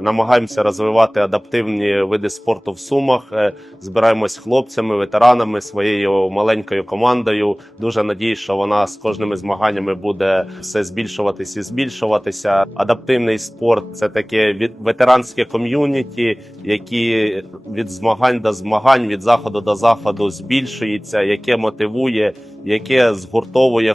намагаємося розвивати адаптивні види спорту в Сумах. Е, Збираємось хлопцями, ветеранами своєю маленькою командою. Дуже надію, що вона з кожними змаганнями буде все збільшуватись і збільшуватися. Адаптивний спорт це таке ветеранське ком'юніті, які від змагань до змагань, від заходу до заходу збільшується, яке мотивує, яке згуртовує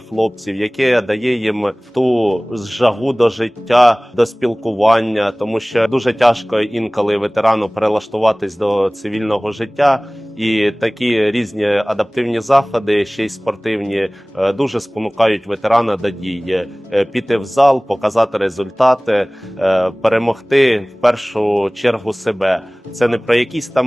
хлопців, яке дає їм ту жагу до життя, до спілкування, тому що дуже тяжко інколи ветерану перелаштуватись до цивільного життя. І такі різні адаптивні заходи, ще й спортивні, е, дуже спонукають ветерана до дії Е, піти в зал, показати результати, е, перемогти в першу чергу себе. Це не про якісь там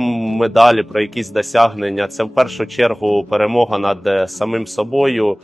медалі, про якісь досягнення. Це в першу чергу перемога над самим собою,